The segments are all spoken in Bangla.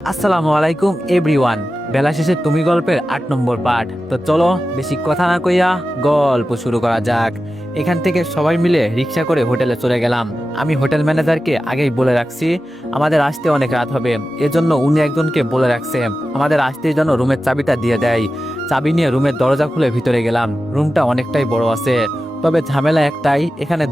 আসসালামু আলাইকুম এভরিওয়ান বেলা শেষে তুমি গল্পের আট নম্বর পাঠ। তো চলো, বেশি কথা না কইয়া গল্প শুরু করা যাক। এখান থেকে সবাই মিলে রিক্সা করে হোটেলে চলে গেলাম। আমি হোটেল ম্যানেজারকে আগেই বলে রাখছি, আমাদের আসতে অনেক রাত হবে। এজন্য উনি একজনকে বলে রাখছে, আমাদের আসতে যেন রুমের চাবিটা দিয়ে দেয়। চাবি নিয়ে রুমের দরজা খুলে ভিতরে গেলাম। রুমটা অনেকটাই বড় আছে। তবে ঝামেলা একটাই, এখানে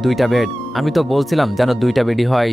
দুইটা বেড আমি তো বলছিলাম যেন দুইটা বেডই হয়।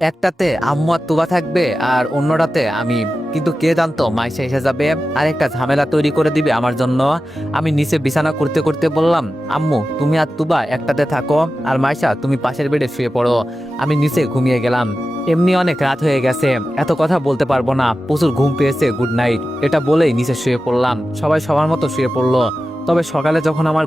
একটাতে আম্মু আর তুবা থাকবে আর অন্যটাতে আমি। কিন্তু কে জানতো মাইসা এসে যাবে। আর একটা ঝামেলা তৈরি করে দিবে আমার জন্য। আমি নিচে বিছানা করতে করতে বললাম, আম্মু, তুমি আর তুবা একটাতে থাকো। আর মাইসা তুমি পাশের বেডে শুয়ে পড়ো। আমি নিচে ঘুমিয়ে গেলাম। এমনি অনেক রাত হয়ে গেছে। এত কথা বলতে পারব না। প্রচুর ঘুম পেয়েছে। Good night. এটা বলেই নিচে শুয়ে পড়লাম। সবাই সবার মতো শুয়ে পড়ল। তবে সকালে যখন আমার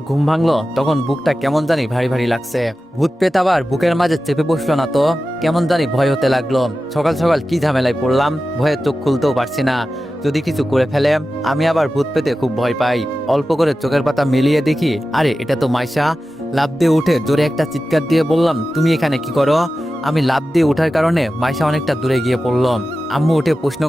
ঘুম ভাঙলো, তখন বুকটা কেমন জানি ভারী ভারী লাগছে। ভূত পেত আবার বুকের মাঝে চেপে বসল না তো। কেমন জানি ভয় হতে লাগল। সকাল সকাল কি ঝামেলায় পড়লাম, ভয়ে চোখ খুলতেও পারছি না। যদি কিছু করে ফেলে, আমি আবার ভূত পেতে খুব ভয় পাই। অল্প করে চোখের পাতা মিলিয়ে দেখি, আরে, এটা তো মাইশা। লাভ দিয়ে উঠে জোরে একটা চিৎকার দিয়ে বললাম, তুমি এখানে কি করো? আমি লাভ দিয়ে ওঠার কারণে মাইশা অনেকটা দূরে গিয়ে পড়লাম আম্মু উঠে প্রশ্ন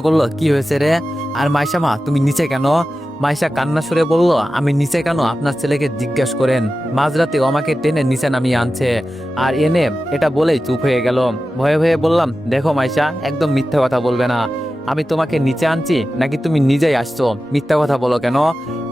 করল, কি হয়েছে রে? আর মাইশা মা, তুমি নিচে কেন? মাইশা কান্না সুরে বলল, আমি নিচে কেন আপনার ছেলেকে জিজ্ঞাসা করেন? মাঝরাতে আমাকে টেনে নিচে নামিয়ে আনছে। আর এনে এটা বলেই চুপ হয়ে গেল। ভয়ে ভয়ে বললাম, দেখো মাইশা, একদম মিথ্যা কথা বলবে না। আমি তোমাকে নিচে আনছি, নাকি তুমি নিজেই আসছো? মিথ্যা কথা বলো কেন?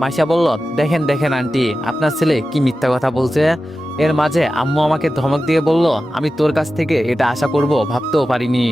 মাইশা বলল, দেখেন দেখেন আন্টি, আপনার ছেলে কি মিথ্যা কথা বলছে? এর মাঝে আম্মু আমাকে ধমক দিয়ে বলল, আমি তোর কাছ থেকে এটা আশা করব, ভাবতেও পারিনি।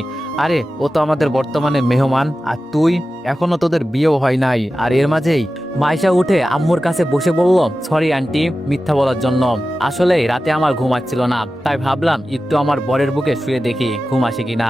আরে, ও তো আমাদের বর্তমানে মেহমান, আর তুই? এখনও তোদের বিয়েও হয় নাই। আর এর মাঝেই মাইশা উঠে আম্মুর কাছে বসে বলল, সরি, আন্টি, মিথ্যা বলার জন্য। আসলে রাতে আমার ঘুম আসছিল না, তাই ভাবলাম একটু আমার বরের বুকে শুয়ে দেখি ঘুম আসে কিনা।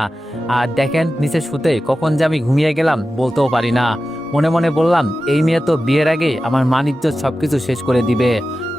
আর দেখেন, নিচে শুতে কখন যে আমি ঘুমিয়ে গেলাম, বলতেও পারি না। মনে মনে বললাম, এই মেয়ে তো বিয়ের আগে আমার মানিজ্য সবকিছু শেষ করে দিবে।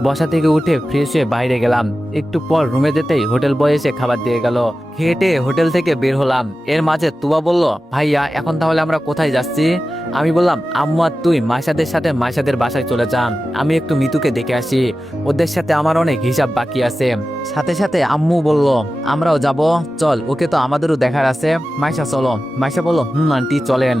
বসা থেকে উঠে ফ্রেশ হয়ে বাইরে গেলাম। একটু পর রুমে যেতেই হোটেল বয় এসে খাবার দিয়ে গেল। খেটে হোটেল থেকে বের হলাম। এর মাঝে তুবা বলল, ভাইয়া, এখন তাহলে আমরা কোথায় যাচ্ছি? আমি বললাম, আম্মু আর তুই মাইশাদের সাথে মাইশাদের বাসায় চলে যান। আমি একটু মিতুকে দেখে আসি। ওদের সাথে আমার অনেক হিসাব বাকি আছে। সাথে সাথে আম্মু বলল, আমরাও যাব। চল, ওকে তো আমাদেরও দেখার আছে। মাইশা, চলো। মাইশা বলল, হুম, আন্টি, চলেন।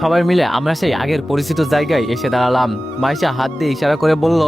সবাই মিলে আমরা সেই আগের পরিচিত জায়গায় এসে দাঁড়ালাম। মাইশা হাত দিয়ে ইশারা করে বলল,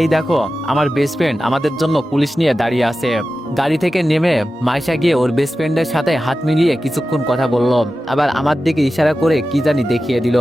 এই দেখো, আমার বেস্ট ফ্রেন্ড আমাদের জন্য পুলিশ নিয়ে দাঁড়িয়ে আছে। গাড়ি থেকে নেমে মাইশা গিয়ে ওর বেস্ট ফ্রেন্ডের সাথে হাত মিলিয়ে কিছুক্ষণ কথা বলল। আবার আমার দিকে ইশারা করে কি জানি দেখিয়ে দিল।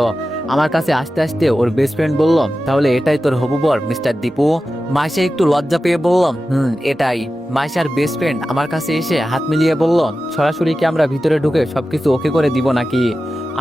আমার কাছে আস্তে আস্তে ওর বেস্ট ফ্রেন্ড বলল, তাহলে এটাই তোর হবু বর মিস্টার দীপু? মাইশা একটু লজ্জা পেয়ে বললাম হুম, এটাই। মাইশার বেস্ট ফ্রেন্ড আমার কাছে এসে হাত মিলিয়ে বলল, সরাসরি কি আমরা ভিতরে ঢুকে সবকিছু ওকে করে দিব নাকি?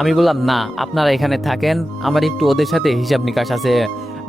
আমি বললাম, না, আপনারা এখানে থাকেন, আমার একটু ওদের সাথে হিসাব নিকাশ আছে।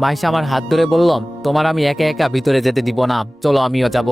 মাইশা আমার হাত ধরে বললাম, তোমার আমি একা একা ভিতরে যেতে দিব না। চলো আমিও যাব।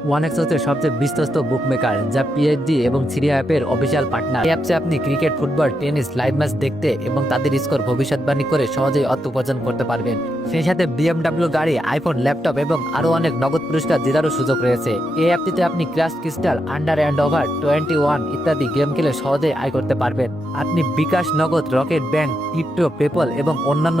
ওয়ান এক্স হচ্ছে সবচেয়ে বিশ্বস্ত বুক মেকার যা পিএইচডি এবং থ্রি অ্যাপের অফিসিয়াল পার্টনার অ্যাপসে আপনি cricket football tennis live match দেখতে এবং তাদের স্কোর ভবিষ্যৎবাণী করে সহজেই অর্থ উপার্জন করতে পারবেন। সেই সাথে বিএমডাব্লিউ গাড়ি আইফোন ল্যাপটপ এবং আরও অনেক নগদ পুরস্কার জেতারও সুযোগ রয়েছে। এই অ্যাপটিতে আপনি crash crystal under and over twenty one ইত্যাদি গেম খেলে সহজেই আয় করতে পারবেন। আপনি বিকাশ নগদ রকেট ব্যাংক ক্রিপ্টো পেপল এবং অন্যান্য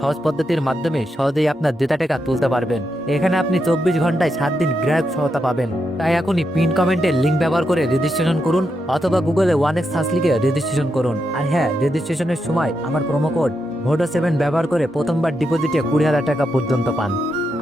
সহজ পদ্ধতির মাধ্যমে সহজেই আপনার জেতা টাকা তুলতে পারবেন। এখানে আপনি চব্বিশ ঘন্টায় সাত দিন গ্রাহক সহায়তা পাবেন। তাই এখনই পিন কমেন্টের লিঙ্ক ব্যবহার করে রেজিস্ট্রেশন করুন অথবা গুগলে ওয়ান এক্স সার্চ লিখে রেজিস্ট্রেশন করুন। আর হ্যাঁ রেজিস্ট্রেশনের সময় আমার প্রোমো কোড ভোডো সেভেন ব্যবহার করে প্রথমবার ডিপোজিটে কুড়ি হাজার টাকা পর্যন্ত পান।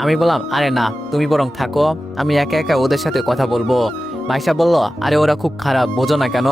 আমি বললাম, আরে না, তুমি বরং থাকো। আমি একা একা ওদের সাথে কথা বলব। মাইশা বলল, আরে ওরা খুব খারাপ, বোঝো না কেন?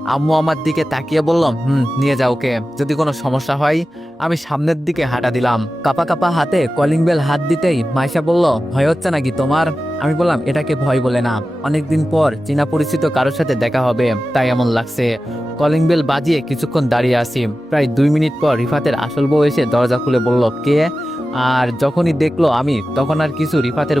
আম্মু আমার দিকে তাকিয়ে বললাম, হুম, নিয়ে যাও ওকে। যদি কোনো সমস্যা হয়, আমি সামনের দিকে হাঁটা দিলাম। কাপা কাপা হাতে কলিং বেল হাত দিতেই মাইশা বলল, ভয় হচ্ছে নাকি তোমার? আমি বললাম, এটাকে ভয় বলে না। অনেকদিন পর চীনা পরিচিত কারোর সাথে দেখা হবে, তাই এমন লাগছে। কলিং বেল বাজিয়ে কিছুক্ষণ দাঁড়িয়ে আসি প্রায় দুই মিনিট পর রিফাতের আসল বউ এসে দরজা খুলে বলল, কে? আর যখনই দেখল আমি, তখন আর কিছু রিফাতের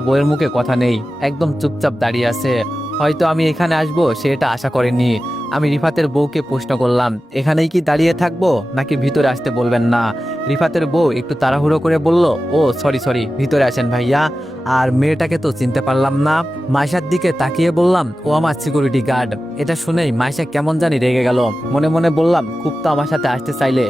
বইয়ের মুখে কথা নেই। একদম চুপচাপ দাঁড়িয়ে আছে। হয়তো আমি এখানে আসব, সে এটা আশা করেনি। আমি রিফাতের বউকে প্রশ্ন করলাম, এখানেই কি দাঁড়িয়ে থাকব, নাকি ভিতরে আসতে বলবেন না? রিফাতের বউ একটু তাড়াহুড়ো করে বলল, ও, সরি সরি, ভিতরে আসেন ভাইয়া। আর মেয়েটাকে তো চিনতে পারলাম না। মাইশার দিকে তাকিয়ে বললাম, ও আমার সিকিউরিটি গার্ড। এটা শুনেই মাইশা কেমন জানি রেগে গেল। মনে মনে বললাম, খুব তো আমার সাথে আসতে চাইলে,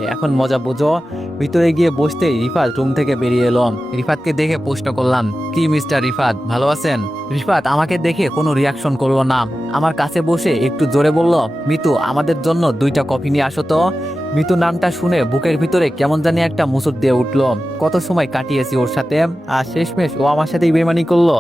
এখন মজা বোঝো। ভিতরে গিয়ে বসতেই রিফাত রুম থেকে বেরিয়ে এলো। রিফাতকে দেখে প্রশ্ন করলাম, কি মিস্টার রিফাত, ভালো আছেন? রিফাত আমাকে দেখে কোনো রিয়াকশন করল না। আমার কাছে বসে একটু জোরে বলল, মিতু, আমাদের জন্য দুইটা কফি নিয়ে আসো তো। মিতু নামটা শুনে বুকের ভিতরে কেমন জানি একটা মুসুর দিয়ে উঠল। কত সময় কাটিয়েছি ওর সাথে? আর শেষমেশ ও আমার সাথেই বেমানি করল।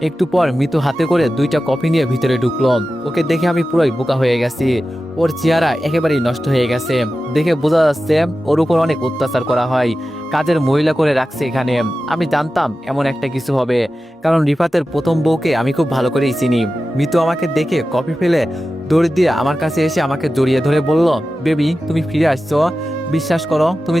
একটু পর মিতু হাতে করে দুইটা কফি নিয়ে ভিতরে ঢুকলো। ওকে দেখে আমি পুরোই বোকা হয়ে গেছি। ওর চেহারা একেবারেই নষ্ট হয়ে গেছে। দেখে বোঝা যাচ্ছে ওর উপর অনেক অত্যাচার করা হয়। কাজের মহিলা করে রাখছে এখানে। আমি জানতাম এমন একটা কিছু হবে। কারণ রিফাতের প্রথম বউকে আমি খুব ভালো করেই চিনি। মিতু আমাকে দেখে কফি ফেলে দৌড় দিয়ে আমার কাছে এসে আমাকে জড়িয়ে ধরে বলল, বেবি, তুমি ফিরে আসছো। বিশ্বাস করো, তুমি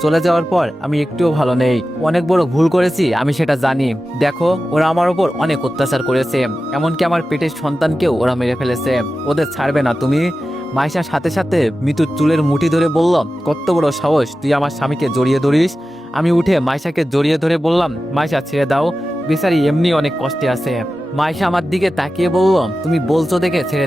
চলে যাওয়ার পর আমি একটুও ভালো নেই। অনেক বড় ভুল করেছি, আমি সেটা জানি। দেখো, ওরা আমার ওপর অনেক অত্যাচার করেছে। এমনকি আমার পেটের সন্তানকেও ওরা মেরে ফেলেছে। ওদের ছাড়বে না তুমি। মাইশার সাথে সাথে মৃত্যুর চুলের মুঠি ধরে বলল, কত বড় সাহস, তুই আমার স্বামীকে জড়িয়ে ধরিস। আমি উঠে মাইশাকে জড়িয়ে ধরে বললাম, মাইশা, ছেড়ে দাও। বেচারি এমনি অনেক কষ্টে আছে। মাইশা আমার দিকে তাকিয়ে বলল, তুমি বলছো দেখে ছেড়ে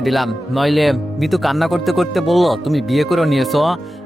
দিলাম। নইলে মিতু কান্না করতে করতে বলল, তুমি বিয়ে করে নিয়েছো?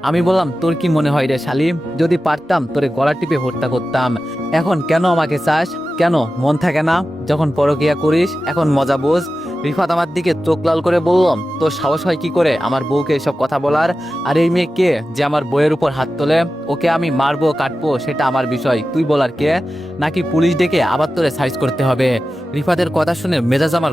আমি বললাম, তোর কি মনে হয় রে শালিম? যদি পারতাম, তোরে গলা টিপে হত্যা করতাম। এখন কেন আমাকে চাস? কেন? মন থাকে না। যখন পরকিয়া করিস, এখন মজা বোঝ। রিফাত আমার দিকে চোখ লাল করে বললাম তো সাহস হয় কি করে আমার বউকে এসব কথা বলার? আর এই মেয়ে কে যে আমার বইয়ের উপর হাত তোলে? ওকে আমি মারবো, কাটবো, সেটা আমার বিষয়। তুই বলার কে? নাকি পুলিশ ডেকে আবার তোরে সাইজ করতে হবে? রিফাতের কথা শুনে মেজাজ আমার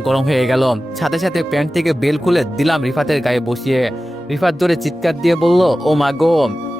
গরম হয়ে গেল। সাথে সাথে প্যান্ট থেকে বেল খুলে দিলাম রিফাতের গায়ে বসিয়ে। রিফাত জোরে চিৎকার দিয়ে বলল, ও মা গো,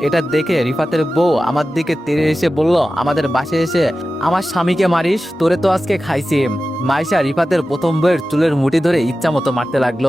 এটা দেখে রিফাতের বউ আমার দিকে তেড়ে এসে বলল, আমাদের বাসে এসে আমার স্বামীকে মারিস, তোরে তো আজকে খাইছি। মাইশা রিফাতের প্রথম বইয়ের চুলের মুঠি ধরে ইচ্ছা মতো মারতে লাগল।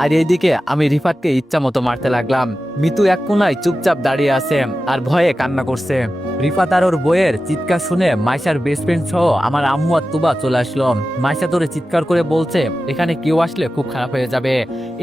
আর এইদিকে আমি রিফাতকে ইচ্ছা মতো মারতে লাগলাম। মিতু এক কোনায় চুপচাপ দাঁড়িয়ে আছে আর ভয়ে কান্না করছে। রিফাত আর ওর বইয়ের চিৎকার শুনে মাইশার বেস্ট ফ্রেন্ড সহ আমার আম্মু আর তুবা চলে আসলো। মাইশা তোরে চিৎকার করে বলছে, এখানে কেউ আসলে খুব খারাপ হয়ে যাবে।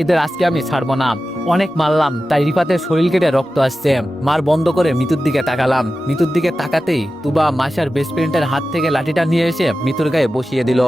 এদের আজকে আমি ছাড়বো না। অনেক মারলাম, তাই রিফাতের শরীর কেটে রক্ত আসছে। মার বন্ধ করে মিতুর দিকে তাকালাম। মিতুর দিকে তাকাতেই তুবা মাইশার বেস্ট ফ্রেন্ডের হাত থেকে লাঠিটা নিয়ে এসে মিতুর গায়ে বসিয়ে দিল।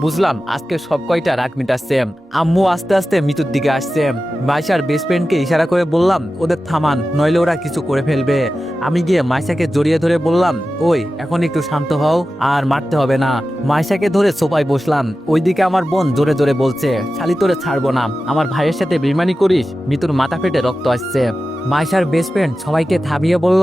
বুঝলাম, আজকে সব কয়টা রাগ মিটাচ্ছে। আম্মু আস্তে আস্তে মিতুর দিকে আসছে। মাইশার বেস্ট ফ্রেন্ডকে ইশারা করে বললাম ওদের থামান, নইলে ওরা কিছু করে ফেলবে। আমি গিয়ে মাইশাকে জড়িয়ে ধরে বললাম, ওই, এখন একটু শান্ত হও, আর মারতে হবে না। মাইশাকে ধরে সোফায় বসলাম। ওইদিকে আমার বোন জোরে জোরে বলছে, শালি তোরে ছাড়বো না। আমার ভাইয়ের সাথে বেমানি করিস, মিতুর মাথা ফেটে রক্ত আসছে। মাইশার বেস্ট ফ্রেন্ড সবাইকে থামিয়ে বলল,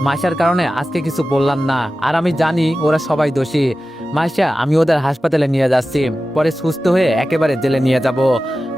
মাইশার কারণে আজকে কিছু বললাম না, আর আমি জানি ওরা সবাই দোষী। মাইশা, আমি ওদের হাসপাতালে নিয়ে যাচ্ছি। পরে সুস্থ হয়ে একেবারে জেলে নিয়ে যাব।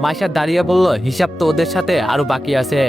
মাইশা দাঁড়িয়ে বলল, হিসাব তো ওদের সাথে আরও বাকি আছে।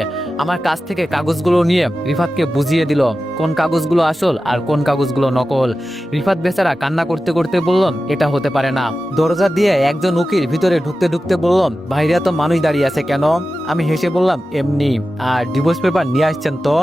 আমার কাছ থেকে কাগজগুলো নিয়ে রিফাতকে বুঝিয়ে দিল, কোন কাগজগুলো আসল আর কোন কাগজগুলো নকল। রিফাত বেচারা কান্না করতে করতে বলল, এটা হতে পারে না। দরজা দিয়ে একজন উকিল ভিতরে ঢুকতে ঢুকতে বলল, ভাইরা তো মানুষ দাঁড়িয়ে আছে কেন? আমি হেসে বললাম, এমনি। আর ডিভোর্স পেপার নিয়ে আসছেন তো?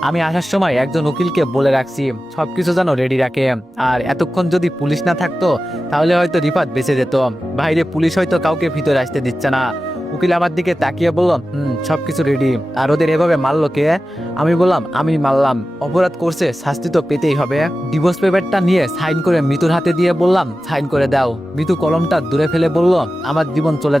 আমি আসার সময় একজন উকিলকে বলে রাখছি, সবকিছু যেন রেডি রাখে। আর এতক্ষণ যদি পুলিশ না থাকতো, তাহলে হয়তো রিফাত বেঁচে যেত। বাইরে পুলিশ হয়তো কাউকে ভিতরে আসতে দিচ্ছে না। উকিল আমার দিকে তাকিয়ে বলল, হুম, সবকিছু রেডি আর ওদের এভাবে মারলো কে? আমি বললাম, আমি মারলাম। অপরাধ করছে, শাস্তি তো পেতেই হবে। ডিভোর্স পেপারটা নিয়ে সাইন করে মৃত্যুর হাতে দিয়ে বললাম, সাইন করে দাও। মৃত্যু কলমটা দূরে ফেলে বলল, আমার জীবন চলে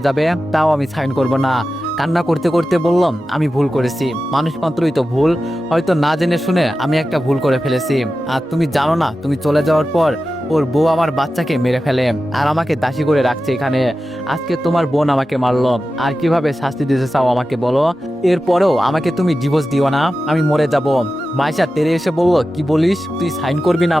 যাবে, তাও আমি সাইন করব না। কান্না করতে করতে বললাম আমি ভুল করেছি। মানুষ মাত্রই তো ভুল। হয়তো না জেনে শুনে আমি একটা ভুল করে ফেলেছি। আর তুমি জানো না, তুমি চলে যাওয়ার পর ওর বউ আমার বাচ্চাকে মেরে ফেলে আর আমাকে দাসী করে রাখছে এখানে। আজকে তোমার বোন আমাকে মারলো। আর কীভাবে শাস্তি দিতে চাও আমাকে বলো? এরপরেও আমাকে তুমি ডিভোর্স দিও না। আমি মরে যাব। মাইশা তেরে এসে বলল, কি বলিস? তুই সাইন করবি না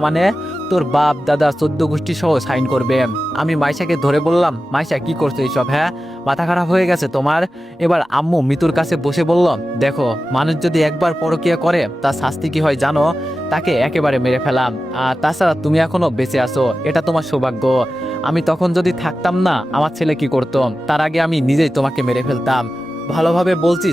মানে? তোর বাপ, দাদা, চোদ্দ গোষ্ঠী সহ সাইন করবে। আমি মাইশাকে ধরে বললাম, মাইশা, কি করছ এইসব হ্যাঁ? মাথা খারাপ হয়ে গেছে তোমার? এবার আম্মু মিতুর কাছে বসে বলল, দেখো, মানুষ যদি একবার পরকিয়া করে, তার শাস্তি কি হয় জানো? তাকে একেবারে মেরে ফেলাম। আর তাছাড়া তুমি এখনও বেঁচে আছো এটা তোমার সৌভাগ্য। আমি তখন যদি থাকতাম না, আমার ছেলে কি করতো? তার আগে আমি নিজেই তোমাকে মেরে ফেলতাম। ভালোভাবে বলছি,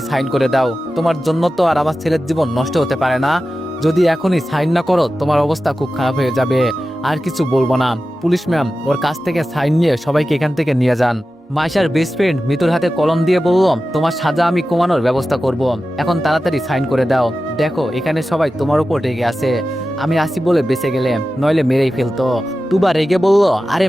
সাইন করে দাও। তোমার জন্য তো আর আমার ছেলের জীবন নষ্ট হতে পারে না। যদি এখনই সাইন না করো, তোমার অবস্থা খুব খারাপ হয়ে যাবে। আর কিছু বলব না। পুলিশ ম্যাম, ওর কাছ থেকে সাইন নিয়ে সবাইকে এখান থেকে নিয়ে যান। মাইশার বেস্ট ফ্রেন্ড মিতুর হাতে কলম দিয়ে বললাম, তোমার সাজা আমি কমানোর ব্যবস্থা করব। এখন তাড়াতাড়ি সাইন করে দাও। দেখো, এখানে সবাই তোমার উপর রেগে আছে। আমি আসি বলে বেঁচে গেলে নইলে মেরেই ফেলতো। তুবা রেগে বলল, আরে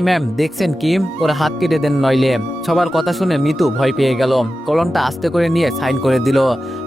ম্যাম দেখছেন কিম ওর হাত কেটে দেন নইলে। সবার কথা শুনে মিতু ভয় পেয়ে গেল। কলমটা আস্তে করে নিয়ে সাইন করে দিল।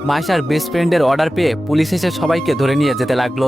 মাইশার বেস্ট ফ্রেন্ডের অর্ডার পেয়ে পুলিশ এসে সবাইকে ধরে নিয়ে যেতে লাগল।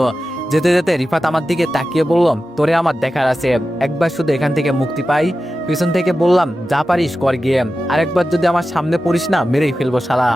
যেতে যেতে রিফাত আমার দিকে তাকিয়ে বললাম, তোরে আমার দেখার আছে। একবার শুধু এখান থেকে মুক্তি পাই। পিছন থেকে বললাম, যা পারিস কর গিয়ে। আরেকবার যদি আমার সামনে পড়িস না, মেরেই ফেলব শালা।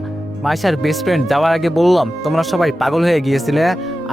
মাইশার বেস্ট ফ্রেন্ড যাওয়ার আগে বললাম, তোমরা সবাই পাগল হয়ে গিয়েছিলে।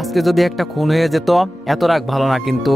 আজকে যদি একটা খুন হয়ে যেত, এত রাগ ভালো না কিন্তু।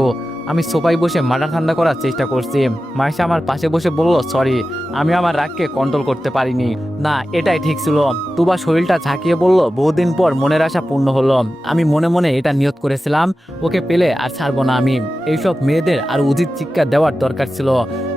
আমি সোফায় বসে মাথা ঠান্ডা করার চেষ্টা করছি। মাইশা আমার পাশে বসে বলল, সরি, আমি আমার রাগকে কন্ট্রোল করতে পারিনি। না, এটাই ঠিক ছিল। তুবা শরীরটা ঝাঁকিয়ে বলল, বহুদিন পর মনের আশা পূর্ণ হলো। আমি মনে মনে এটা নিয়ত করেছিলাম, ওকে পেলে আর ছাড়বো না আমি। এইসব মেয়েদের আর উচিত শিক্ষা দেওয়ার দরকার ছিল।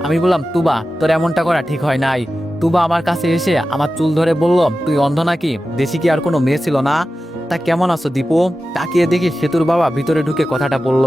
আমি বললাম, তুবা, তোর এমনটা করা ঠিক হয় নাই। তুবা আমার কাছে এসে আমার চুল ধরে বলল, তুই অন্ধ নাকি? দেশি কি আর কোনো মেয়ে ছিল না? তা কেমন আছো, দীপু? তাকিয়ে দেখি সেতুর বাবা ভিতরে ঢুকে কথাটা বলল,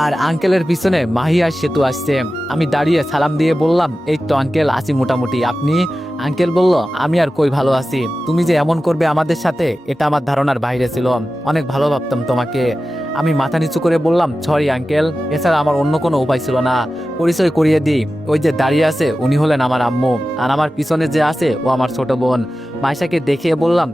আর আঙ্কেলের পিছনে মাহি আর সেতু আসছে। আমি দাঁড়িয়ে সালাম দিয়ে বললাম, এই তো আঙ্কেল, আছি মোটামুটি। আপনি? আঙ্কেল বলল, আমি আর কই ভালো আছি? তুমি যে এমন করবে আমাদের সাথে, এটা আমার ধারণার বাইরে ছিল। অনেক ভালো ভাবতাম তোমাকে। আমি মাথা নিচু করে বললাম, সরি আঙ্কেল, এছাড়া আমার অন্য কোনো উপায় ছিল না। পরিচয় করিয়ে দিই। ওই যে দাঁড়িয়ে আছে, উনি হলেন আমার আম্মু। আর আমার পিছনে যে আছে, ও আমার ছোট বোন। মাইশাকে দেখিয়ে বললাম,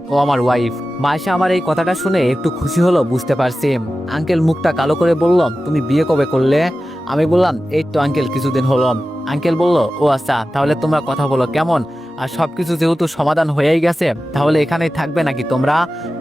ও আমার ওয়াইফ মাইশা আমার এই কথাটা শুনে একটু খুশি হলো, বুঝতে পারছি। আঙ্কেল মুখটা কালো করে বললাম তুমি বিয়ে কবে করলে? আমি বললাম, এই তো আঙ্কেল কিছুদিন হলো। আঙ্কেল বলল, ও আচ্ছা তাহলে তোমরা কথা বলো, কেমন? আর সবকিছু যেহেতু সমাধান হয়েই গেছে, তাহলে এখানেই থাকবে নাকি তোমরা?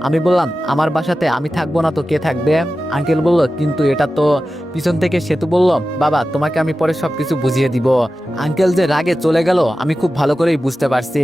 আমি বললাম, আমার বাসাতে আমি থাকব না তো কে থাকবে? আঙ্কেল বলল, কিন্তু এটা তো পিছন থেকে সেতু বলল। বাবা, তোমাকে আমি পরে সবকিছু বুঝিয়ে দিব। আঙ্কেল যে রাগে চলে গেল, আমি খুব ভালো করেই বুঝতে পারছি।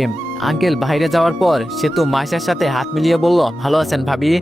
আঙ্কেল বাইরে যাওয়ার পর সেতু মাইশার সাথে হাত মিলিয়ে বলল, ভালো আছেন ভাবি?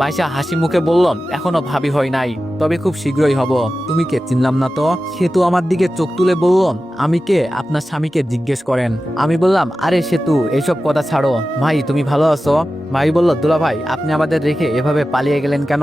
মাইশা হাসি মুখে বলল, এখনও ভাবি হয় নাই। তবে খুব শীঘ্রই হব। তুমি কে? চিনলাম না তো? সেতু আমার দিকে চোখ তুলে বলল আমি কে? আপনার স্বামীকে জিজ্ঞেস করেন। আমি বললাম, আরে সেতু এইসব কথা ছাড়ো। ভাই, তুমি ভালো আছো? ভাই বলল, দুলা ভাই, আপনি আমাদের রেখে এভাবে পালিয়ে গেলেন কেন?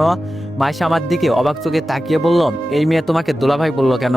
মাইশা আমার দিকে অবাক চোখে তাকিয়ে বলল এই মেয়ে তোমাকে দুলাভাই বলল কেন?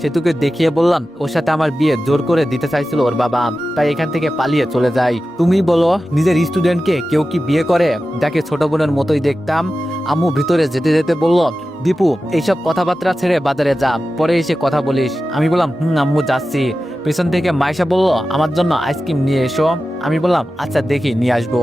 সেতুকে দেখিয়ে বললাম, ওর সাথে আমার বিয়ে জোর করে দিতে চাইছিল ওর বাবা। তাই এখান থেকে পালিয়ে চলে যাই। তুমি বলো, নিজের স্টুডেন্টকে কেউ কি বিয়ে করে? যাকে ছোট বোনের মতোই দেখতাম। আম্মু ভিতরে যেতে যেতে বলল দীপু, এইসব কথাবার্তা ছেড়ে বাজারে যা, পরে এসে কথা বলিস। আমি বললাম, হুম, আম্মু, যাচ্ছি। পেছন থেকে মাইশা বলল, আমার জন্য আইসক্রিম নিয়ে এসো। আমি বললাম আচ্ছা দেখি, নিয়ে আসব।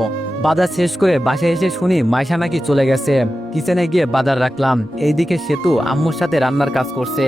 বাজার শেষ করে বাসায় এসে শুনি মাইশা নাকি চলে গেছে। কিচেনে গিয়ে বাজার রাখলাম। এইদিকে সেতু আম্মুর সাথে রান্নার কাজ করছে।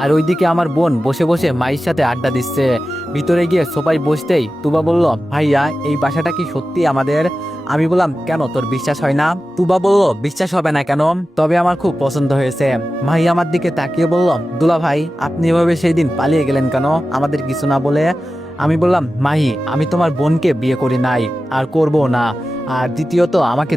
আর ওইদিকে আমার বোন বসে বসে মাইর সাথে আড্ডা দিচ্ছে। ভিতরে গিয়ে সবাই বসতেই তুবা বলল, ভাইয়া, এই বাসাটা কি সত্যি আমাদের? আমি বললাম, কেন? তোর বিশ্বাস হয় না? তুবা বলল, বিশ্বাস হবে না কেন? তবে আমার খুব পছন্দ হয়েছে। ভাই আমার দিকে তাকিয়ে বলল, দুলা ভাই, আপনি এভাবে সেই দিন পালিয়ে গেলেন কেন? আমাদের কিছু না বলে? আমি বললাম, মাহি, আমি তোমার বোনকে বিয়ে করি নাই, আর করব না। আর দ্বিতীয়ত, আমাকে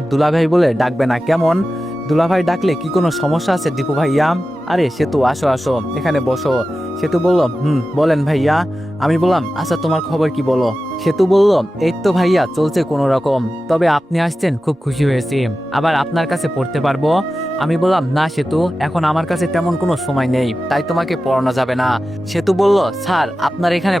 দুলাভাই বলে ডাকবে না, কেমন? দুলাভাই ডাকলে কি কোনো সমস্যা আছে দীপু ভাইয়া? আরে, সে তো আসো আসো, এখানে বসো। সেতু বলল, হুম, বলেন ভাইয়া। আমি বললাম আচ্ছা তোমার খবর কি বলো? সেতু বলল, এই তো ভাইয়া, চলছে কোনো রকম। তবে আপনি আসছেন, খুব খুশি হয়েছি। আবার আপনার কাছে পড়তে পারব? আমি বললাম, না, সেতু, এখন আমার কাছে তেমন কোনো সময় নেই। তাই তোমাকে পড়ানো যাবে না। সেতু বলল, স্যার, আপনার এখানে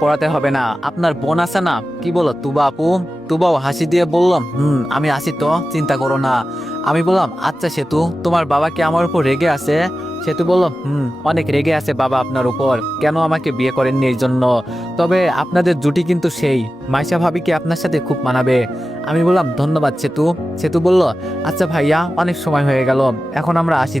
পড়াতে হবে না। আপনার বোন আছে না? কি বলো, তুবা আপু? তুবাও হাসি দিয়ে বললাম, হুম, আমি আসি তো, চিন্তা করো না। আমি বললাম আচ্ছা সেতু, তোমার বাবা কি আমার উপর রেগে আছে? সেতু বলল, হুম, অনেক রেগে আছে বাবা আপনার উপর। কেন আমাকে বিয়ে করেননি এই জন্য? তবে আপনাদের জুটি কিন্তু সেই। মাইশা ভাবি কি আপনার সাথে খুব মানাবে? আমি বললাম, ধন্যবাদ, সেতু। সেতু বলল আচ্ছা ভাইয়া, অনেক সময় হয়ে গেল। এখন আমরা আসি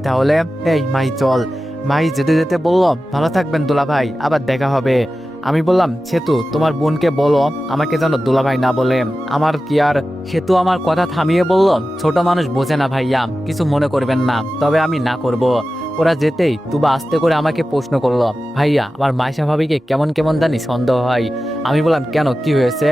তাহলে? এই মাই চল। মাই যেতে যেতে বলল, ভালো থাকবেন দোলা ভাই আবার দেখা হবে। আমি বললাম, সেতু, তোমার বোনকে বলো, আমাকে যেন দুলাভাই না বলে। আমার কি আর, সেতু আমার কথা থামিয়ে বলল, ছোট মানুষ বোঝে না ভাইয়া, কিছু মনে করবেন না, তবে আমি না করব। ওরা যেতেই তুবা আস্তে করে আমাকে প্রশ্ন করল, ভাইয়া, আমার মাইশা ভাবিকে কেমন কেমন জানি সন্দেহ হয়। আমি বললাম, কেন? কি হয়েছে?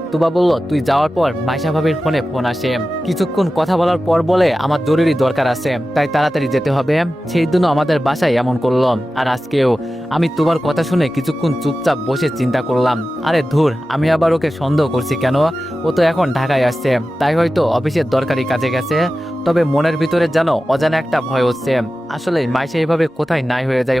তুবা বলল, তুই যাওয়ার পর মাইশা ভাবির ফোনে ফোন আসে। কিছুক্ষণ কথা বলার পর বলে, আমার জরুরি দরকার আছে। তাই তাড়াতাড়ি যেতে হবে। সেই দিনও আমাদের বাসায় এমন করল আর আজকেও আমি তোমার কথা শুনে কিছুক্ষণ চুপচাপ বসে চিন্তা করলাম। আরে ধুর, আমি আবার ওকে সন্দেহ করছি কেন? ও তো এখন ঢাকায় আসছে। তাই হয়তো অফিসের দরকারি কাজে গেছে। তবে মনের ভিতরে যেন অজানা একটা ভয় হচ্ছে। আসলে মাইশা এইভাবে কোথায় নাই হয়ে যায়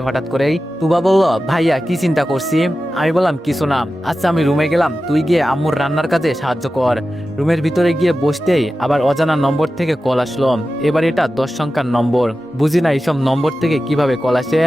হঠাৎ করেই। তুবা বলল, ভাইয়া, কি চিন্তা করছি? আমি বললাম, কিছু না। আচ্ছা আমি রুমে গেলাম। তুই গিয়ে আম্মুর রান্নার কাজে সাহায্য কর। রুমের ভিতরে গিয়ে বসতেই আবার অজানা নম্বর থেকে কল আসলো। এবার এটা দশ সংখ্যার নম্বর। বুঝি না এইসব নম্বর থেকে কীভাবে কল আসে?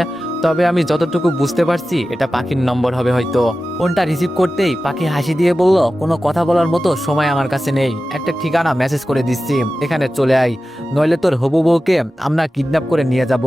তবে আমি যতটুকু বুঝতে পারছি, এটা পাখির নম্বর হবে হয়তো। ফোনটা রিসিভ করতেই পাখি হাসি দিয়ে বলল, কোনো কথা বলার মতো সময় আমার কাছে নেই। একটা ঠিকানা মেসেজ করে দিচ্ছি, এখানে চলে আয়। নইলে তোর হবু বউকে আমরা কিডন্যাপ করে নিয়ে যাব।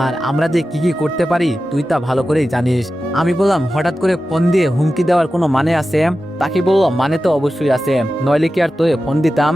আর আমরা যে কি কি করতে পারি, তুই তা ভালো করেই জানিস। আমি বললাম, হঠাৎ করে ফোন দিয়ে হুমকি দেওয়ার কোনো মানে আছে? পাখি বলল মানে তো অবশ্যই আছে। নইলে কি আর তোয়ে ফোন দিতাম?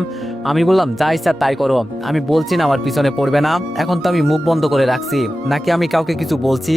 আমি বললাম, যা ইচ্ছা তাই করো। আমি বলছি না আমার পিছনে পড়বে না। এখন তো আমি মুখ বন্ধ করে রাখছি। নাকি আমি কাউকে কিছু বলছি?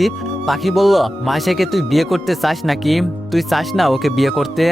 পাখি বলল মাসেকে তুই বিয়ে করতে চাস নাকি? তুই চাস না ওকে বিয়ে করতে?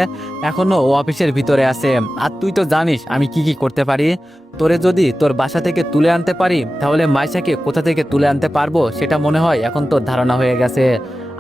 এখনও ও অফিসের ভিতরে আছে। আর তুই তো জানিস আমি কি কি করতে পারি। তোরে যদি তোর বাসা থেকে তুলে আনতে পারি, তাহলে মাইশাকে কোথা থেকে তুলে আনতে পারব সেটা মনে হয় এখন তোর ধারণা হয়ে গেছে।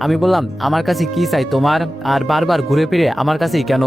আমি বললাম, আমার কাছে কি চাই তোমার? আর বারবার ঘুরে ফিরে আমার কাছেই কেন?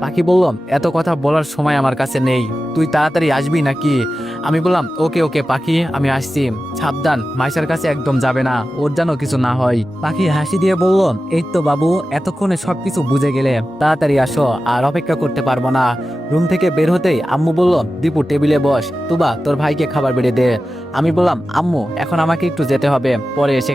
পাখি বললাম, এত কথা বলার সময় আমার কাছে নেই। তুই তাড়াতাড়ি আসবি নাকি? আমি বললাম, ওকে ওকে, পাখি, আমি আসছি। সাবধান, মাইশার কাছে একদম যাবে না। ওর যেন কিছু না হয়। পাখি হাসি দিয়ে বলল, এই তো বাবু, এতক্ষণে সবকিছু বুঝে গেলে। তাড়াতাড়ি আসো, আর অপেক্ষা করতে পারব না। রুম থেকে বের হতেই আম্মু বলল, দীপু, টেবিলে বস। তুবা, তোর ভাইকে খাবার বেড়ে দে। আমি বললাম, আম্মু, এখন আমাকে একটু যেতে হবে, পরে এসে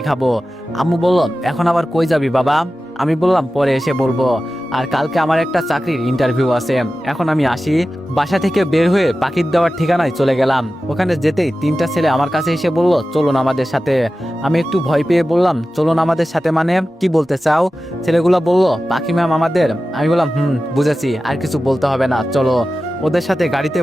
খাব। আম্মু বলল, এখন আবার কই যাবি বাবা? আমি বললাম, পরে এসে বলব। আর কালকে আমার একটা চাকরির ইন্টারভিউ আছে। এখন আমি আসি, বাসা থেকে বের হয়ে পাখির দেওয়ার ঠিকানায় চলে গেলাম। ওখানে যেতেই তিনটা ছেলে আমার কাছে এসে বলল, চলুন আমাদের সাথে। আমি একটু ভয় পেয়ে বললাম, চলুন আমাদের সাথে মানে? কি বলতে চাও? ছেলেগুলো বলল, পাখি ম্যাম আমাদের। আমি বললাম, হুম, বুঝেছি, আর কিছু বলতে হবে না, চলো। ওদের সাথে গাড়িতে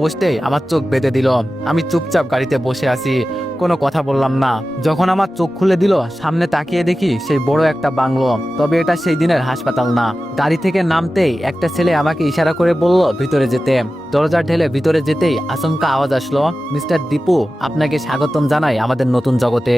বসতেই আমার চোখ বেঁধে দিল। আমি চুপচাপ গাড়িতে বসে আছি, কোনো কথা বললাম না। যখন আমার চোখ খুলে দিল, সামনে তাকিয়ে দেখি সেই বড় একটা বাংলো। তবে এটা সেই দিনের হাসপাতাল না। গাড়ি থেকে নামতেই একটা ছেলে আমাকে ইশারা করে বলল, ভিতরে যেতে। দরজা ঢেলে ভিতরে যেতেই আচমকা আওয়াজ আসলো, মিস্টার দীপু, আপনাকে স্বাগতম জানাই আমাদের নতুন জগতে।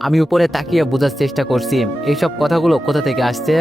আমি উপরে তাকিয়ে বোঝার চেষ্টা করছি, এইসব কথাগুলো কোথা থেকে আসছে?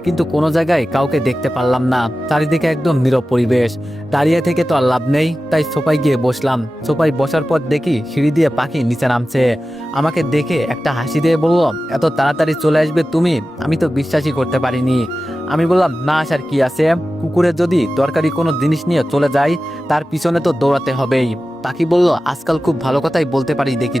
কিন্তু কোনো জায়গায় কাউকে দেখতে পারলাম না। চারিদিকে একদম নীরব পরিবেশ। দাঁড়িয়ে থেকে তো আর লাভ নেই, তাই সোপায় গিয়ে বসলাম। সোপায় বসার পর দেখি সিঁড়ি দিয়ে পাখি নিচে নামছে। আমাকে দেখে একটা হাসি দিয়ে বলল, এত তাড়াতাড়ি চলে আসবে তুমি, আমি তো বিশ্বাসই করতে পারিনি। আমি বললাম, না আসার কি আছে? কুকুরে যদি দরকারি কোনো জিনিস নিয়ে চলে যায়, তার পিছনে তো দৌড়াতে হবেই। পাখি বলল, আজকাল খুব ভালো কথাই বলতে পারি দেখি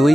তুই।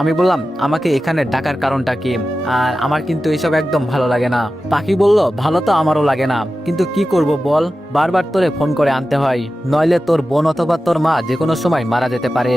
আমি বললাম, আমাকে এখানে ডাকার কারণটা কি? আর আমার কিন্তু এইসব একদম ভালো লাগে না। পাখি বলল, ভালো তো আমারও লাগে না, কিন্তু কি করব বল? বারবার তোরে ফোন করে আনতে হয়, নইলে তোর বোন অথবা তোর মা যে কোনো সময় মারা যেতে পারে।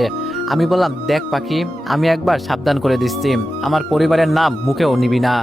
আমি বললাম, দেখ পাখি, আমি একবার সাবধান করে দিচ্ছি, আমার পরিবারের নাম মুখেও নিবি না।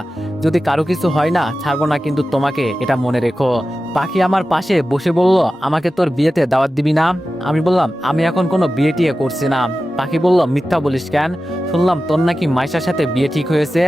যদি কারও কিছু হয় না, ছাড়বো না কিন্তু তোমাকে, এটা মনে রেখো। পাখি আমার পাশে বসে বলল, আমাকে তোর বিয়েতে দাওয়াত দিবি না? আমি বললাম, আমি এখন কোনো বিয়ে টিয়ে করছি না। পাখি বলল, মিথ্যা বলিস কেন? শুনলাম, তোর নাকি মাইশার সাথে বিয়ে ঠিক হয়েছে?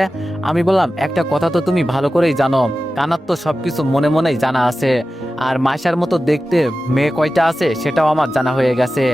আমি বললাম, একটা কথা তো তুমি ভালো করেই জানো, কানার তো সবকিছু মনে মনেই জানা আছে। আর মাইশার মতো দেখতে মেয়ে কয়টা আছে, সেটাও আমার জানা হয়ে গেছে।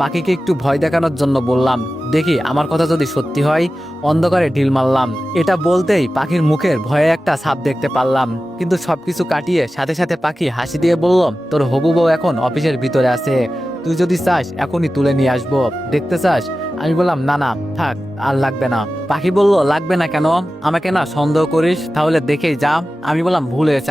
পাখিকে একটু ভয় দেখানোর জন্য বললাম, দেখি, আমার কথা যদি সত্যি হয়, অন্ধকারে ঢিল মারলাম। এটা বলতেই পাখির মুখের ভয়ে একটা ছাপ দেখতে পারলাম, কিন্তু সবকিছু কাটিয়ে সাথে সাথে পাখি হাসি দিয়ে বললাম তোর হবু বউ এখন অফিসের ভিতরে আছে। তুই যদি চাস, এখনই তুলে নিয়ে আসব। দেখতে চাস? আমি বললাম, না না, থাক, আর লাগবে না। পাখি বলল, লাগবে না কেন? আমাকে না সন্দেহ করিস, তাহলে দেখেই যা। আমি বললাম, ভুল হয়েছে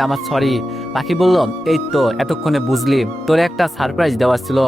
আমার সরি পাখি বলল, এই তো, এতক্ষণে বুঝলি। তোর একটা সারপ্রাইজ দেওয়া ছিল।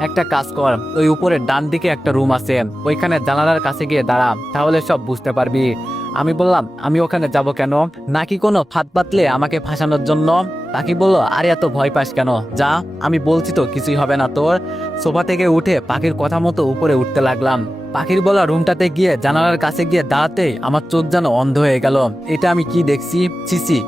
একটা কাজ কর, ওই উপরে ডান দিকে একটা রুম আছে। ওইখানে জানালার কাছে গিয়ে দাঁড়া, তাহলে সব বুঝতে পারবি। আমি বললাম, আমি ওখানে যাব কেন? নাকি কোনো ফাঁদ পাতলে আমাকে ফাঁসানোর জন্য? পাখি বলল, আরে এত ভয় পাস কেন? যা, আমি বলছি তো, কিছুই হবে না তোর। সোফা থেকে উঠে পাখির কথা মতো উপরে উঠতে লাগলাম। পাখির বলা রুমটাতে গিয়ে জানালার কাছে গিয়ে দাঁড়াতেই আমার চোখ যেন অন্ধ হয়ে গেল। এটা আমি কি দেখছি? সিসি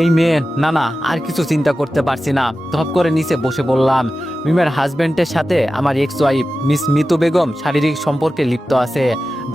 এই মেয়ে। না না, আর কিছু চিন্তা করতে পারছি না। ধপ করে নিচে বসে বললাম মিমের হাজবেন্ডের সাথে আমার ex wife Miss Mitu Begum শারীরিক সম্পর্কে লিপ্ত আছে।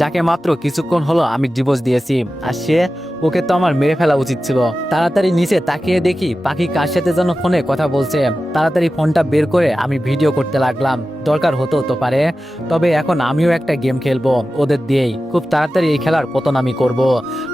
যাকে মাত্র কিছুক্ষণ হলো আমি ডিভোর্স দিয়েছি। আর সে, ওকে তো আমার মেরে ফেলা উচিত ছিল। তাড়াতাড়ি নিচে তাকিয়ে দেখি পাখি কার সাথে যেন ফোনে কথা বলছে। তাড়াতাড়ি ফোনটা বের করে আমি ভিডিও করতে লাগলাম। দরকার হতো তো পারে। তবে এখন আমিও একটা গেম খেলব। ওদের দিয়েই। খুব তাড়াতাড়ি এই খেলার পতন আমি করব।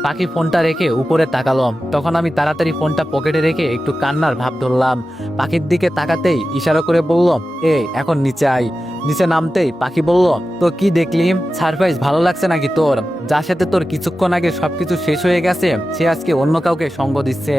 পাখি ফোনটা রেখে উপরে তাকালাম। তখন আমি তাড়াতাড়ি ফোনটা পকেটে রেখে একটু কান্নার ভাব ধরলাম। পাখির দিকে তাকাতেই ইশারা করে বললাম এই এখন নিচে আয়। নিচে নামতেই পাখি বলল তো কি দেখলি? সারপ্রাইজ ভালো লাগছে নাকি তোর? যার সাথে তোর কিছুক্ষণ আগে সবকিছু শেষ হয়ে গেছে, সে আজকে অন্য কাউকে সঙ্গ দিচ্ছে।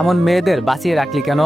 এমন মেয়েদের বাঁচিয়ে রাখলি কেন?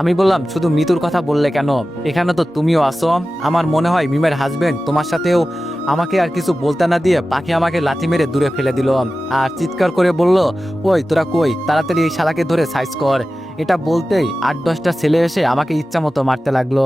আমি বললাম, শুধু মৃত্যুর কথা বললে কেন? এখানে তো তুমিও আসো আমার মনে হয় মিমের হাজবেন্ড তোমার সাথেও আমাকে আর কিছু বলতে না দিয়ে পাখি আমাকে লাথি মেরে দূরে ফেলে দিল। আর চিৎকার করে বলল, ওই, তোরা কই? তাড়াতাড়ি এই শালাকে ধরে সাইজ কর। এটা বলতেই আট দশটা ছেলে এসে আমাকে ইচ্ছা মতো মারতে লাগল।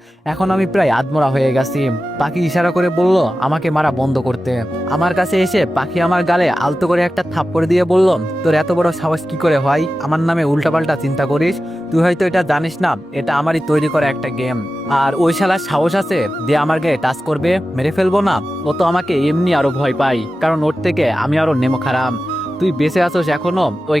এখন আমি প্রায় আধমরা হয়ে গেছি। পাখি ইশারা করে বলল, আমাকে মারা বন্ধ করতে। আমার কাছে এসে পাখি আমার গালে আলতো করে একটা থাপ্পড় দিয়ে বলল, তোর এত বড় সাহস কি করে হয়? আমার নামে উল্টাপাল্টা চিন্তা করিস? তুই হয়তো এটা জানিস না, এটা আমারই তৈরি করা একটা গেম। আর ওই শালার সাহস আছে যে আমার গায়ে টাচ করবে, মেরে ফেলব না। ও তো আমাকে এমনি আরও ভয় পাই কারণ ওর থেকে আমি আরও নেমো খারাপ। তুই বেঁচে আছোস এখনও ওই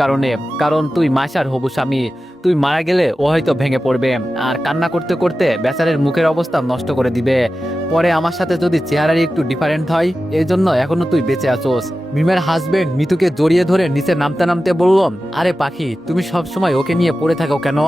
কারণে, কারণ তুই মাসার হবু স্বামী। তুই মারা গেলে ও হয়তো ভেঙে পড়বে। আর কান্না করতে করতে বেচারের মুখের অবস্থা নষ্ট করে দিবে। পরে আমার সাথে যদি চেহারারই একটু ডিফারেন্ট হয় এই জন্য এখনও তুই বেঁচে আছোস। মিমের হাজবেন্ড মিতুকে জড়িয়ে ধরে নিচে নামতে নামতে বলল, আরে পাখি, তুমি সব সময় ওকে নিয়ে পড়ে থাকো কেন?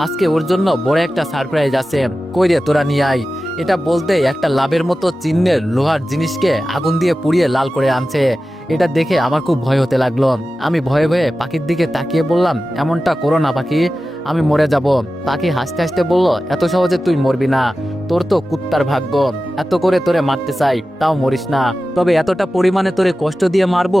আজকে ওর জন্য বড় একটা সারপ্রাইজ আছে। কই রে তোরা নিয়ে আয়। এটা বলতে একটা লাভের মতো চিহ্নের লোহার জিনিসকে আগুন দিয়ে পুড়িয়ে লাল করে আনছে। এটা দেখে আমার খুব ভয় হতে লাগল। আমি ভয়ে ভয়ে পাখির দিকে তাকিয়ে বললাম, এমনটা করো না পাখি, আমি মরে যাব। পাখি হাসতে হাসতে বলল, এত সহজে তুই মরবি না। তোর তো কুত্তার ভাগ্য। এত করে তোরে মারতে চাই, তাও মরিস না। তবে এতটা পরিমাণে তোরে কষ্ট দিয়ে মারবো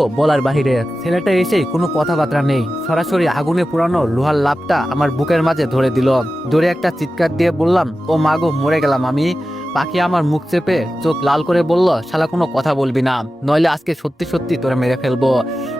বলার বাহিরে। ছেলেটা এসেই কোনো কথাবার্তা নেই। সরাসরি আগুনে পুরানো লোহার লাভটা আমার বুকের মাঝে ধরে দিল। ধরে একটা চিৎকার দিয়ে বললাম, ও মাগো মরে গেলাম আমি। পাখি আমার মুখ চেপে চোখ লাল করে বলল, শালা, কোনো কথা বলবি না। নইলে আজকে সত্যি সত্যি তোরে মেরে ফেলব।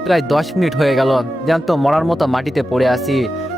প্রায় দশ মিনিট হয়ে গেল। যেন তো মরার মতো মাটিতে পড়ে আছি।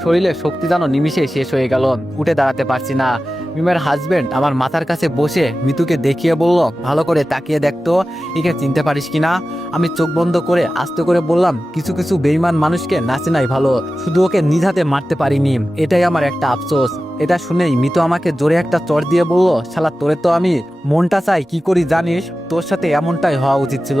শরীরে শক্তি যেন নিমিশে শেষ হয়ে গেল। উঠে দাঁড়াতে পারছি না। মিমের হাজবেন্ড আমার মাথার কাছে বসে মিতুকে দেখিয়ে বলল, ভালো করে তাকিয়ে দেখতো একে চিনতে পারিস কিনা? আমি চোখ বন্ধ করে আস্তে করে বললাম, কিছু কিছু বেইমান মানুষকে নাচে নাই ভালো, শুধু ওকে নিজ হাতে মারতে পারিনি। এটাই আমার একটা আফসোস। এটা শুনেই মিতু আমাকে জোরে একটা চর দিয়ে বলল, শালা, তোরে তো আমি মনটা চাই, কি করি জানিস? তোর সাথে এমনটাই হওয়া উচিত ছিল।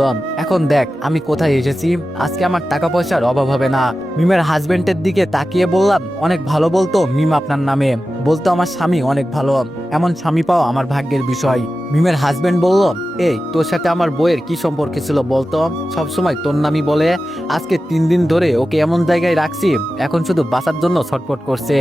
এখন দেখ, আমি কোথায় এসেছি, আজকে আমার টাকা পয়সার অভাব হবে না। মিমের হাজবেন্ডের দিকে তাকিয়ে বললাম, অনেক ভালো বলতো, মিম আপনার নামে। বলতো আমার স্বামী অনেক ভালো। এমন স্বামী পাওয়া আমার ভাগ্যের বিষয়। মিমের হাজবেন্ড বলল, এই, তোর সাথে আমার বইয়ের কি সম্পর্ক ছিল বলতো? সবসময় তোর নামই বলে, আজকে তিন দিন ধরে ওকে এমন জায়গায় রাখছি, এখন শুধু বাঁচার জন্য ছটফট করছে।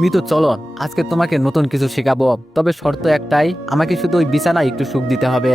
মিতু, চলো, আজকে তোমাকে নতুন কিছু শেখাবো। তবে শর্ত একটাই, আমাকে শুধু ওই বিছানায় একটু সুখ দিতে হবে।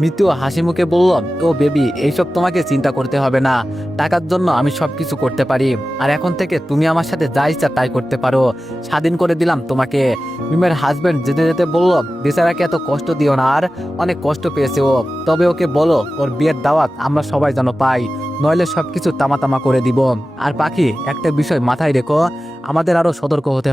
মৃত্যু হাসি মুখে বলল, ও বেবি, এইসব তোমাকে চিন্তা করতে হবে না। টাকার জন্য আমি সব কিছু করতে পারি। আর এখন থেকে তুমি আমার সাথে যা ইচ্ছা তাই করতে পারো। স্বাধীন করে দিলাম তোমাকে। মিমের হাজবেন্ড যেতে যেতে বলল, বেচারাকে এত কষ্ট দিও না আর অনেক কষ্ট পেয়েছে ও। তবে ওকে বলো, ওর বিয়ের দাওয়াত আমরা সবাই যেন পাই। নইলে সবকিছু তামা তামা করে দিব। আর পাখি, একটা বিষয় মাথায় রেখো আমাদের আরও সতর্ক হতে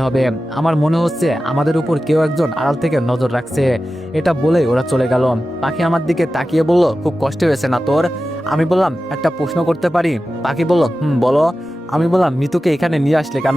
হবে। আমার মনে হচ্ছে আমাদের উপর কেউ একজন আড়াল থেকে নজর রাখছে। এটা বলেই ওরা চলে গেল। পাখি আমার দিকে তাকিয়ে বলল, খুব কষ্ট হয়েছে না তোর? আমি বললাম, একটা প্রশ্ন করতে পারি? পাখি বলল, হুম, বলো। আমি বললাম, মিতুকে এখানে নিয়ে আসলে কেন?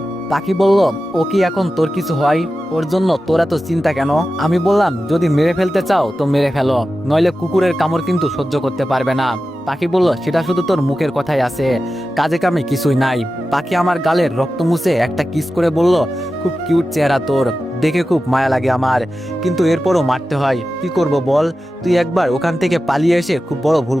পাখি বলল, ও কি এখন তোর কিছু হয়? ওর জন্য তোর এত চিন্তা কেন? আমি বললাম, যদি মেরে ফেলতে চাও তো মেরে ফেলো। নইলে কুকুরের কামড় কিন্তু সহ্য করতে পারবে না। পাখি বলল, সেটা শুধু তোর মুখের কথাই আছে। কাজে কামে কিছুই নাই। পাখি আমার গালের রক্ত মুছে একটা কিস করে বলল, খুব কিউট চেহারা তোর, দেখে খুব মায়া লাগে আমার। কিন্তু এরপরও মারতে হয়। কি করব বল? তুই একবার ওখান থেকে পালিয়ে এসে খুব বড় ভুল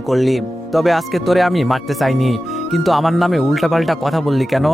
করলি। তবে আজকে তোরে আমি মারতে চাইনি। কিন্তু আমার নামে উল্টাপাল্টা কথা বললি কেন?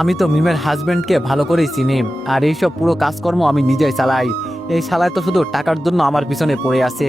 আমি তো মিমের হাজবেন্ডকে ভালো করেই চিনি। আর এইসব পুরো কাজকর্ম আমি নিজেই চালাই। এই শালায় তো শুধু টাকার জন্য আমার পিছনে পড়ে আছে।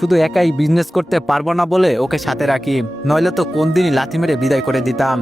শুধু একাই বিজনেস করতে পারব না বলে ওকে সাথে রাখি। নইলে তো কোন দিনই লাথি মেরে বিদায় করে দিতাম।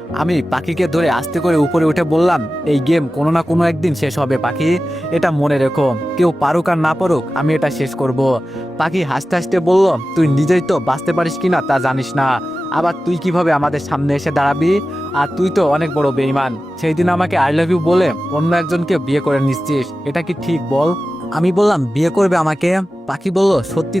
আমি পাখিকে ধরে আস্তে করে উপরে উঠে বললাম, এই গেম কোনো না কোনো একদিন শেষ হবে, পাখি। এটা মনে রেখো, কেউ পারুক আর না পারুক, আমি এটা শেষ করব। পাখি হাসতে হাসতে বলল, তুই নিজেই তো বাঁচতে পারিস কিনা তা জানিস না। আবার তুই কীভাবে আমাদের সামনে এসে দাঁড়াবি? আর তুই তো অনেক বড় বেইমান সেই দিন আমাকে আই লাভ ইউ বলে অন্য একজনকে বিয়ে করে নিচ্ছিস এটা কি ঠিক বল? আমি বললাম, বিয়ে করবে আমাকে? পাখি বলল, সত্যি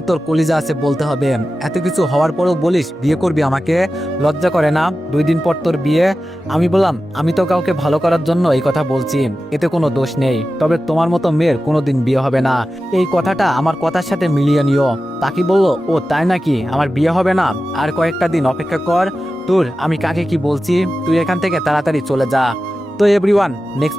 তোর কলিজা আছে বলতে হবে। এত কিছু হওয়ার পরেও বলিস, বিয়ে করবি আমাকে? লজ্জা করে না? দুই দিন পর তোর বিয়ে? আমি বললাম, আমি তো কাউকে ভালো করার জন্য এই কথা বলছি। এতে কোনো দোষ নেই। তবে তোমার মতো মেয়ের কোনোদিন বিয়ে হবে না। এই কথাটা আমার কথার সাথে মিলিয়ে নিও। পাখি বলল, ও, তাই নাকি? আমার বিয়ে হবে না? আর কয়েকটা দিন অপেক্ষা কর। তোর, আমি কাকে কি বলছি? তুই এখান থেকে তাড়াতাড়ি চলে যা। তো এভরিওয়ান নেক্সট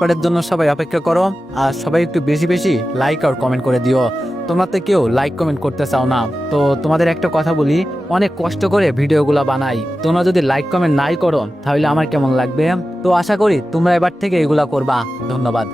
পার্টের জন্য সবাই অপেক্ষা করো আর সবাই একটু বেশি বেশি লাইক আর কমেন্ট করে দিও। তোমরা তো কেউ লাইক কমেন্ট করতে চাও না। তো তোমাদের একটা কথা বলি, অনেক কষ্ট করে ভিডিওগুলো বানাই। তোমরা যদি লাইক কমেন্ট নাই করো, তাহলে আমার কেমন লাগবে? তো আশা করি তোমরা এবার থেকে এগুলা করবা। ধন্যবাদ।